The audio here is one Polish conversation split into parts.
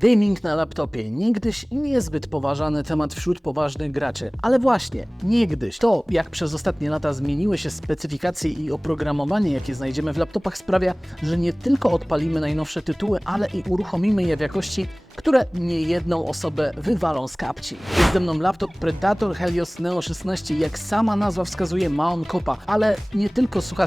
Gaming na laptopie niegdyś niezbyt poważany temat wśród poważnych graczy, ale właśnie niegdyś. To, jak przez ostatnie lata zmieniły się specyfikacje i oprogramowanie, jakie znajdziemy w laptopach, sprawia, że nie tylko odpalimy najnowsze tytuły, ale i uruchomimy je w jakości, które niejedną osobę wywalą z kapci. Jest ze mną laptop Predator Helios Neo 16, jak sama nazwa wskazuje, ma on kopa, ale nie tylko sucha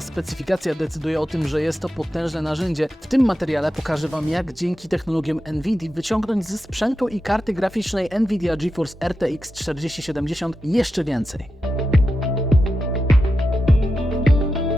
specyfikacja decyduje o tym, że jest to potężne narzędzie. W tym materiale pokażę Wam, jak dzięki technologiom NVIDIA wyciągnąć ze sprzętu i karty graficznej NVIDIA GeForce RTX 4070 jeszcze więcej.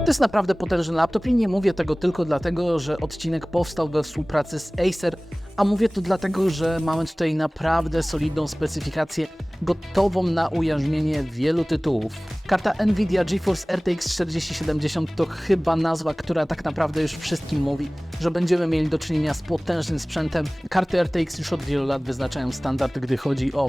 To jest naprawdę potężny laptop i nie mówię tego tylko dlatego, że odcinek powstał we współpracy z Acer, a mówię to dlatego, że mamy tutaj naprawdę solidną specyfikację gotową na ujarzmienie wielu tytułów. Karta Nvidia GeForce RTX 4070 to chyba nazwa, która tak naprawdę już wszystkim mówi, że będziemy mieli do czynienia z potężnym sprzętem. Karty RTX już od wielu lat wyznaczają standard, gdy chodzi o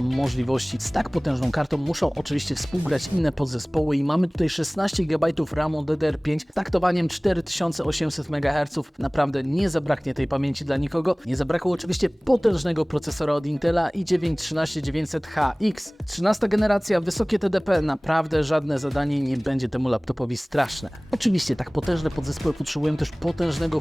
możliwości. Z tak potężną kartą muszą oczywiście współgrać inne podzespoły i mamy tutaj 16 GB RAMu DDR5 z taktowaniem 4800 MHz. Naprawdę nie zabraknie tej pamięci dla nikogo. Nie zabrakło oczywiście potężnego procesora od Intela i9 13900HX. 13 generacja, wysokie TDP, naprawdę żadne zadanie nie będzie temu laptopowi straszne. Oczywiście tak potężne podzespoły potrzebują też potężnego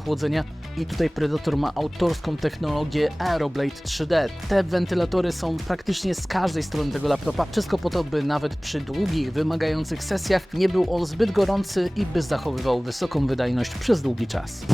chłodzenia i tutaj Predator ma autorską technologię Aeroblade 3D. Te wentylatory są praktycznie z każdej strony tego laptopa, wszystko po to, by nawet przy długich, wymagających sesjach nie był on zbyt gorący i by zachowywał wysoką wydajność przez długi czas.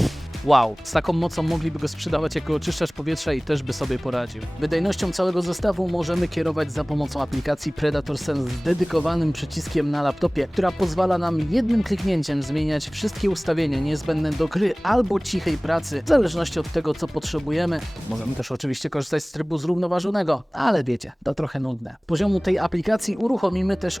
Wow, z taką mocą mogliby go sprzedawać jako oczyszczacz powietrza i też by sobie poradził. Wydajnością całego zestawu możemy kierować za pomocą aplikacji Predator Sense z dedykowanym przyciskiem na laptopie, która pozwala nam jednym kliknięciem zmieniać wszystkie ustawienia niezbędne do gry albo cichej pracy, w zależności od tego, co potrzebujemy. Możemy też oczywiście korzystać z trybu zrównoważonego, ale wiecie, to trochę nudne. Poziomu tej aplikacji uruchomimy też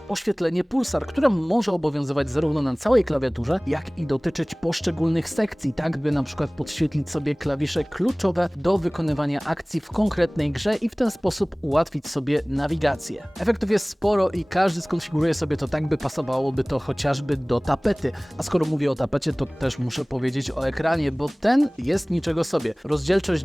oświetlenie Pulsar, które może obowiązywać zarówno na całej klawiaturze, jak i dotyczyć poszczególnych sekcji, tak by na przykład podświetlić sobie klawisze kluczowe do wykonywania akcji w konkretnej grze i w ten sposób ułatwić sobie nawigację. Efektów jest sporo i każdy skonfiguruje sobie to tak, by pasowałoby to chociażby do tapety. A skoro mówię o tapecie, to też muszę powiedzieć o ekranie, bo ten jest niczego sobie. Rozdzielczość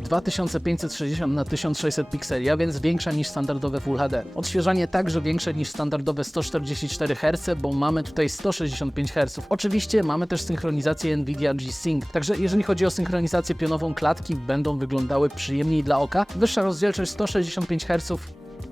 2560 na 1600 pikseli, a więc większa niż standardowe Full HD. Odświeżanie także większe niż standardowe 144 Hz, bo mamy tutaj 165 Hz. Oczywiście mamy też synchronizację Nvidia G-Sync, także jeżeli chodzi o synchronizację pionową, klatki będą wyglądały przyjemniej dla oka. Wyższa rozdzielczość 165 Hz.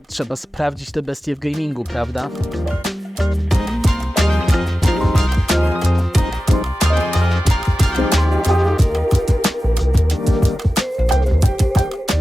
Trzeba sprawdzić te bestie w gamingu, prawda?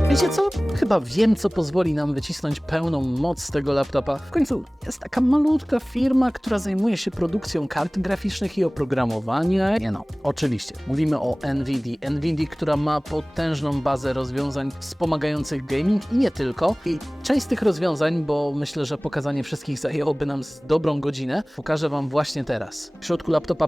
Wiecie co? Chyba wiem, co pozwoli nam wycisnąć pełną moc z tego laptopa. W końcu jest taka malutka firma, która zajmuje się produkcją kart graficznych i oprogramowania. Nie no, oczywiście. Mówimy o NVIDIA. NVIDIA, która ma potężną bazę rozwiązań wspomagających gaming i nie tylko. I część z tych rozwiązań, bo myślę, że pokazanie wszystkich zajęłoby nam z dobrą godzinę, pokażę Wam właśnie teraz. W środku laptopa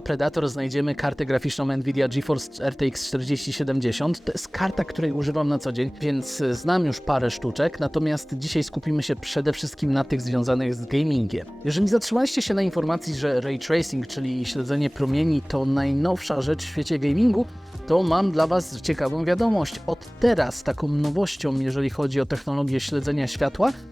Predator znajdziemy kartę graficzną NVIDIA GeForce RTX 4070. To jest karta, której używam na co dzień, więc znam już parę sztuczek, natomiast dzisiaj skupimy się przede wszystkim na tych związanych z gamingiem. Jeżeli zatrzymaliście się na informacji, że ray tracing, czyli śledzenie promieni, to najnowsza rzecz w świecie gamingu, to mam dla Was ciekawą wiadomość. Od teraz taką nowością, jeżeli chodzi o technologię śledzenia światła,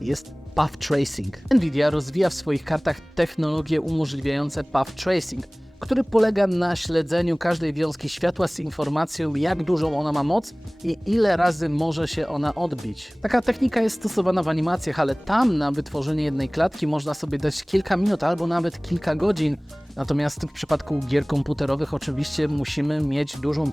jest path tracing. Nvidia rozwija w swoich kartach technologie umożliwiające path tracing który polega na śledzeniu każdej wiązki światła z informacją, jak dużą ona ma moc i ile razy może się ona odbić. Taka technika jest stosowana w animacjach, ale tam na wytworzenie jednej klatki można sobie dać kilka minut albo nawet kilka godzin. Natomiast w przypadku gier komputerowych oczywiście musimy mieć dużą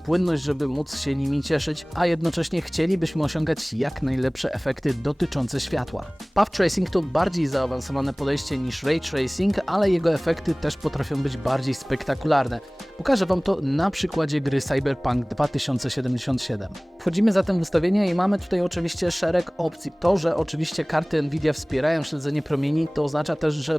płynność, żeby móc się nimi cieszyć, a jednocześnie chcielibyśmy osiągać jak najlepsze efekty dotyczące światła. Path tracing to bardziej zaawansowane podejście niż ray tracing, ale jego efekty też potrafią być bardziej spektakularne. Pokażę Wam to na przykładzie gry Cyberpunk 2077. Wchodzimy zatem w ustawienia i mamy tutaj oczywiście szereg opcji. To, że oczywiście karty Nvidia wspierają śledzenie promieni, to oznacza też, że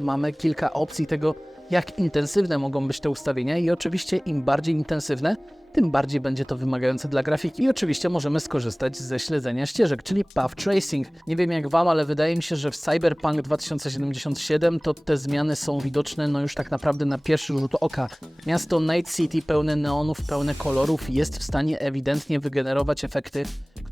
mamy kilka opcji tego, jak intensywne mogą być te ustawienia i oczywiście im bardziej intensywne, tym bardziej będzie to wymagające dla grafiki. I oczywiście możemy skorzystać ze śledzenia ścieżek, czyli path tracing. Nie wiem jak Wam, ale wydaje mi się, że w Cyberpunk 2077 to te zmiany są widoczne no już tak naprawdę na pierwszy rzut oka. Miasto Night City pełne neonów, pełne kolorów jest w stanie ewidentnie wygenerować efekty,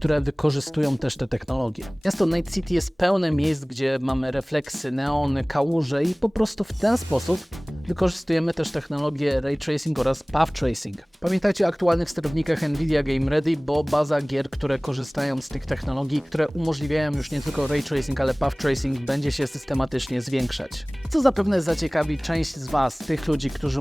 które wykorzystują też te technologie. Miasto Night City jest pełne miejsc, gdzie mamy refleksy, neony, kałuże i po prostu w ten sposób wykorzystujemy też technologię ray tracing oraz path tracing. Pamiętajcie o aktualnych sterownikach Nvidia Game Ready, bo baza gier, które korzystają z tych technologii, które umożliwiają już nie tylko ray tracing, ale path tracing, będzie się systematycznie zwiększać. Co zapewne zaciekawi część z Was, tych ludzi, którzy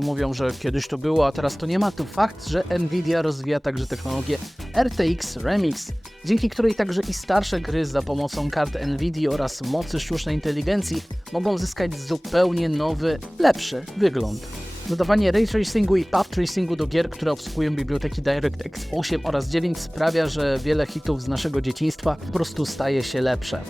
mówią, że kiedyś to było, a teraz to nie ma, to fakt, że Nvidia rozwija także technologię RTX Remix, dzięki której także i starsze gry za pomocą kart Nvidia oraz mocy sztucznej inteligencji mogą zyskać zupełnie nowy, lepszy wygląd. Dodawanie ray tracingu i path tracingu do gier, które obsługują biblioteki DirectX 8 oraz 9 sprawia, że wiele hitów z naszego dzieciństwa po prostu staje się lepsze.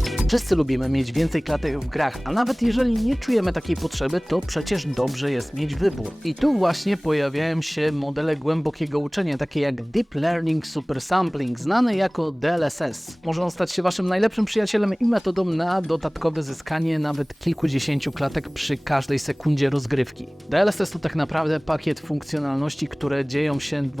Wszyscy lubimy mieć więcej klatek w grach, a nawet jeżeli nie czujemy takiej potrzeby, to przecież dobrze jest mieć wybór. I tu właśnie pojawiają się modele głębokiego uczenia, takie jak Deep Learning Super Sampling, znane jako DLSS. Może on stać się waszym najlepszym przyjacielem i metodą na dodatkowe zyskanie nawet kilkudziesięciu klatek przy każdej sekundzie rozgrywki. DLSS to tak naprawdę pakiet funkcjonalności, które dzieją się w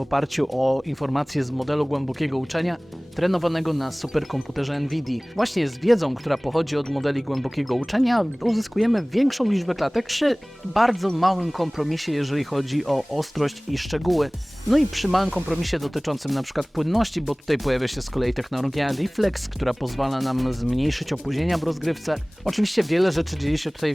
oparciu o informacje z modelu głębokiego uczenia, trenowanego na superkomputerze NVIDIA. Właśnie z wiedzą, która pochodzi od modeli głębokiego uczenia, uzyskujemy większą liczbę klatek przy bardzo małym kompromisie, jeżeli chodzi o ostrość i szczegóły. No i przy małym kompromisie dotyczącym przykład płynności, bo tutaj pojawia się z kolei technologia Reflex, która pozwala nam zmniejszyć opóźnienia w rozgrywce. Oczywiście wiele rzeczy dzieje się tutaj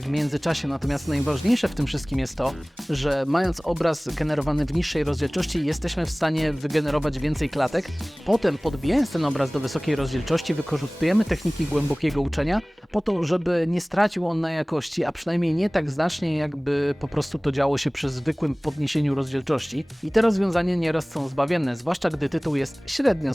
w międzyczasie, natomiast najważniejsze w tym wszystkim jest to, że mając obraz generowany w niższej rozdzielczości, jesteśmy w stanie wygenerować więcej klatek. Potem podbijając ten obraz do wysokiej rozdzielczości, wykorzystujemy techniki głębokiego uczenia po to, żeby nie stracił on na jakości, a przynajmniej nie tak znacznie, jakby po prostu to działo się przy zwykłym podniesieniu rozdzielczości. I te rozwiązania nieraz są zbawienne, zwłaszcza gdy tytuł jest średnio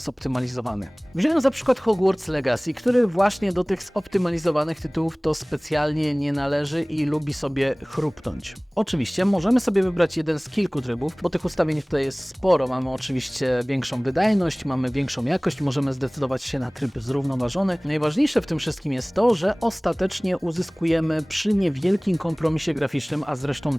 zoptymalizowany. Wziąłem za przykład Hogwarts Legacy, który właśnie do tych zoptymalizowanych tytułów to specjalnie nie należy i lubi sobie chrupnąć. Oczywiście możemy sobie wybrać jeden z kilku trybów, bo tych ustawień tutaj jest sporo. Mamy oczywiście większą wydajność, mamy większą jakość, możemy zdecydować się na tryb zrównoważony. Najważniejsze w tym wszystkim jest to, że ostatecznie uzyskujemy przy niewielkim kompromisie graficznym, a zresztą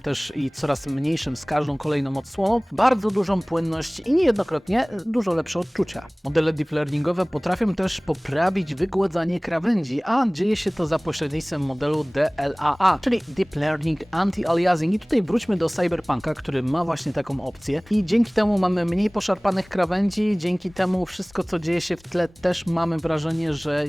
też i coraz mniejszym z każdą kolejną odsłoną, bardzo dużą płynność i niejednokrotnie dużo lepsze odczucia. Modele deep learningowe potrafią też poprawić wygładzanie krawędzi, a dzieje się to za pośrednictwem modelu DLAA, czyli Deep Learning Anti-Aliasing. I tutaj wróćmy do Cyberpunka, który ma właśnie taką opcję i dzięki temu mamy mniej poszarpanych krawędzi, dzięki temu wszystko co dzieje się w tle też mamy wrażenie, że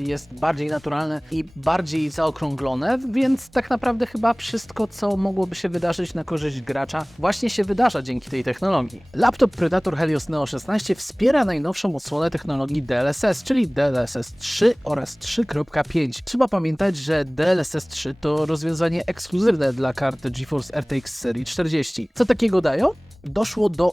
jest bardziej naturalne i bardziej zaokrąglone, więc tak naprawdę chyba wszystko co mogłoby się wydarzyć na korzyść gracza właśnie się wydarza dzięki tej technologii. Laptop Predator Helios Neo 16 wspiera najnowszą odsłonę technologii DLSS, czyli DLSS 3 oraz 3.5. Trzeba pamiętać, że DLSS 3 to rozwiązanie ekskluzywne dla karty GeForce RTX serii 40. Co takiego dają? Doszło do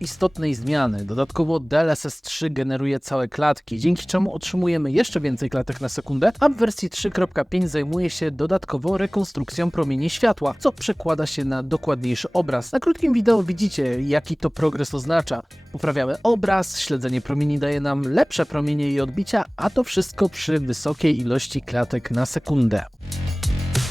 istotnej zmiany. Dodatkowo DLSS 3 generuje całe klatki, dzięki czemu otrzymujemy jeszcze więcej klatek na sekundę, a w wersji 3.5 zajmuje się dodatkowo rekonstrukcją promieni światła, co przekłada się na dokładniejszy obraz. Na krótkim wideo widzicie, jaki to progres oznacza. Poprawiamy obraz, śledzenie promieni daje nam lepsze promienie i odbicia, a to wszystko przy wysokiej ilości klatek na sekundę.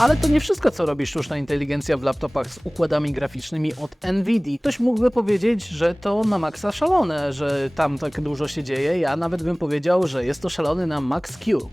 Ale to nie wszystko, co robi sztuczna inteligencja w laptopach z układami graficznymi od NVIDIA. Ktoś mógłby powiedzieć, że to na maksa szalone, że tam tak dużo się dzieje. Ja nawet bym powiedział, że jest to szalony na Max Q.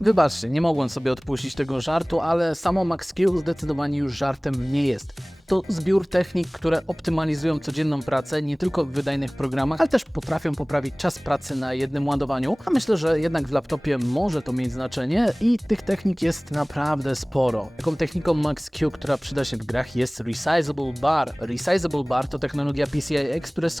Wybaczcie, nie mogłem sobie odpuścić tego żartu, ale samo Max Q zdecydowanie już żartem nie jest. To zbiór technik, które optymalizują codzienną pracę nie tylko w wydajnych programach, ale też potrafią poprawić czas pracy na jednym ładowaniu. A myślę, że jednak w laptopie może to mieć znaczenie i tych technik jest naprawdę sporo. Taką techniką Max Q, która przyda się w grach jest Resizable Bar. Resizable Bar to technologia PCI Express,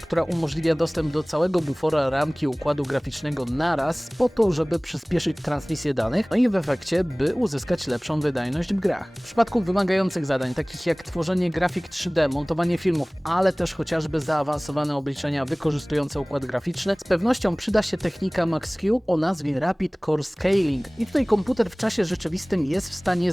która umożliwia dostęp do całego bufora ramki układu graficznego naraz po to, żeby przyspieszyć transmisję danych, no i w efekcie, by uzyskać lepszą wydajność w grach. W przypadku wymagających zadań, takich jak tworzenie grafik 3D, montowanie filmów, ale też chociażby zaawansowane obliczenia wykorzystujące układ graficzny, z pewnością przyda się technika MaxQ o nazwie Rapid Core Scaling. I tutaj komputer w czasie rzeczywistym jest w stanie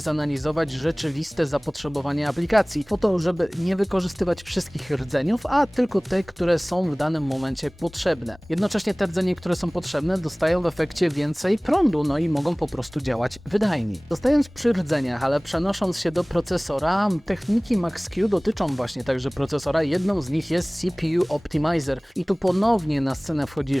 zanalizować rzeczywiste zapotrzebowanie aplikacji, po to, żeby nie wykorzystywać wszystkich rdzeniów, a tylko te, które są w danym momencie potrzebne. Jednocześnie te rdzenie, które są potrzebne, dostają w efekcie więcej prądu, no i mogą po prostu działać wydajniej. Zostając przy rdzeniach, ale przenosząc się do procesora, techniki MaxQ dotyczą właśnie także procesora. Jedną z nich jest CPU Optimizer. I tu ponownie na scenę wchodzi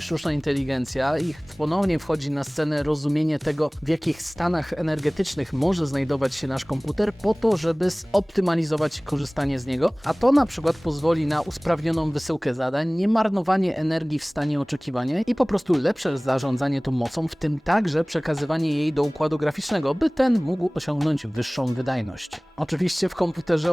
sztuczna inteligencja i ponownie wchodzi na scenę rozumienie tego, w jakich stanach energetycznych może znajdować się nasz komputer, po to, żeby zoptymalizować korzystanie z niego. A to na przykład pozwoli na usprawnioną wysyłkę zadań, nie marnowanie energii w stanie oczekiwania i po prostu lepsze zarządzanie tą mocą, w tym także przekazywanie jej do układu graficznego, by ten mógł osiągnąć wyższą wydajność. Oczywiście w komputerze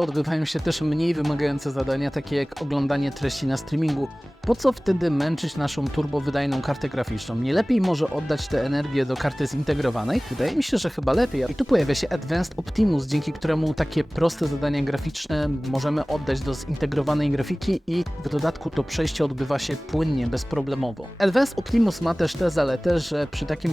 odbywają się też mniej wymagające zadania, takie jak oglądanie treści na streamingu. Po co wtedy męczyć naszą turbowydajną kartę graficzną? Nie lepiej może oddać tę energię do karty zintegrowanej? Wydaje mi się, że chyba lepiej. I tu pojawia się Advanced Optimus, dzięki któremu takie proste zadania graficzne możemy oddać do zintegrowanej grafiki i w dodatku to przejście odbywa się płynnie, bezproblemowo. Advanced Optimus ma też tę zaletę, że przy takim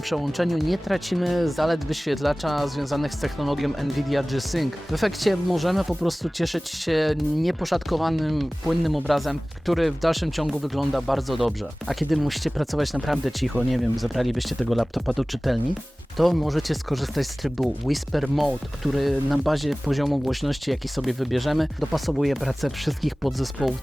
przełączeniu nie tracimy zalet wyświetlacza związanych z technologią Nvidia G-Sync. W efekcie możemy po prostu cieszyć się nieposzatkowanym, płynnym obrazem, który w dalszym ciągu wygląda bardzo dobrze. A kiedy musicie pracować naprawdę cicho, nie wiem, zabralibyście tego laptopa do czytelni, to możecie skorzystać z trybu Whisper Mode, który na bazie poziomu głośności, jaki sobie wybierzemy, dopasowuje pracę wszystkich podzespołów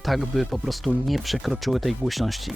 tak, by po prostu nie przekroczyły tej głośności.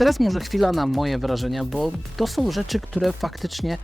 Teraz może chwila na moje wrażenia, bo to są rzeczy, które faktycznie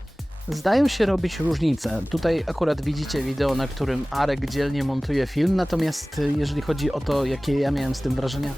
zdają się robić różnicę. Tutaj akurat widzicie wideo, na którym Arek dzielnie montuje film, natomiast y, jeżeli chodzi o to, jakie ja miałem z tym wrażenia,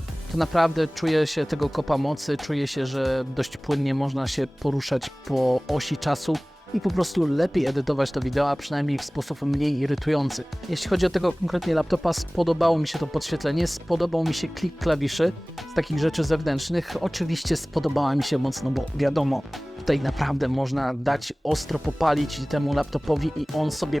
to naprawdę czuję się tego kopa mocy, czuję się, że dość płynnie można się poruszać po osi czasu i po prostu lepiej edytować to wideo, a przynajmniej w sposób mniej irytujący. Jeśli chodzi o tego konkretnie laptopa, spodobało mi się to podświetlenie, spodobał mi się klik klawiszy z takich rzeczy zewnętrznych. Oczywiście spodobała mi się mocno, bo wiadomo, tutaj naprawdę można dać ostro popalić temu laptopowi i on sobie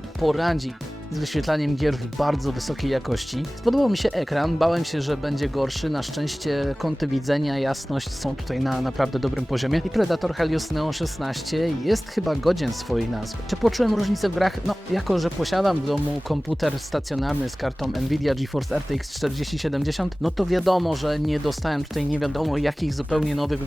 poradzi z wyświetlaniem gier w bardzo wysokiej jakości. Spodobał mi się ekran, bałem się, że będzie gorszy. Na szczęście kąty widzenia, jasność są tutaj na naprawdę dobrym poziomie. I Predator Helios Neo 16 jest chyba godzien swojej nazwy. Czy poczułem różnicę w grach? No, jako że posiadam w domu komputer stacjonarny z kartą Nvidia GeForce RTX 4070, no to wiadomo, że nie dostałem tutaj nie wiadomo jakich zupełnie nowych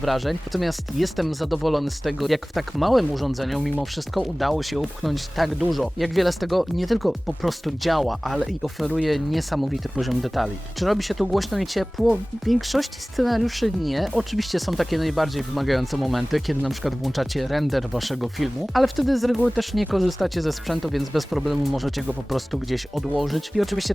wrażeń. Natomiast jestem zadowolony z tego, jak w tak małym urządzeniu mimo wszystko udało się upchnąć tak dużo. Jak wiele z tego nie tylko po prostu działa, ale i oferuje niesamowity poziom detali. Czy robi się tu głośno i ciepło? W większości scenariuszy nie. Oczywiście są takie najbardziej wymagające momenty, kiedy na przykład włączacie render waszego filmu, ale wtedy z reguły też nie korzystacie ze sprzętu, więc bez problemu możecie go po prostu gdzieś odłożyć. I oczywiście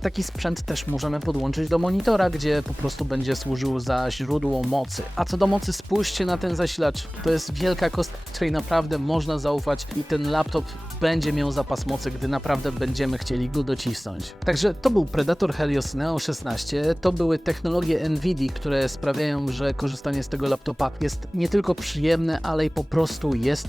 taki sprzęt też możemy podłączyć do monitora, gdzie po prostu będzie służył za źródło mocy. A co do mocy, spójrzcie na ten zasilacz. To jest wielka kostka, której naprawdę można zaufać i ten laptop będzie miał zapas mocy, gdy naprawdę będziemy chcieli go docisnąć. Także to był Predator Helios Neo 16. To były technologie Nvidia, które sprawiają, że korzystanie z tego laptopa jest nie tylko przyjemne, ale i po prostu jest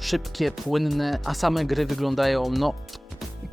szybkie, płynne, a same gry wyglądają no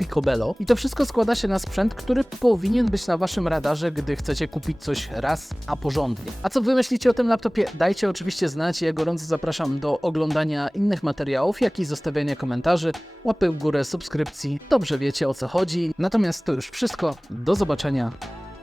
picobello. I to wszystko składa się na sprzęt, który powinien być na waszym radarze, gdy chcecie kupić coś raz, a porządnie. A co wy myślicie o tym laptopie? Dajcie oczywiście znać. Ja gorąco zapraszam do oglądania innych materiałów, jak i zostawiania komentarzy, łapy w górę, subskrypcji. Dobrze wiecie o co chodzi. Natomiast to już wszystko. Do zobaczenia.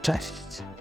Cześć!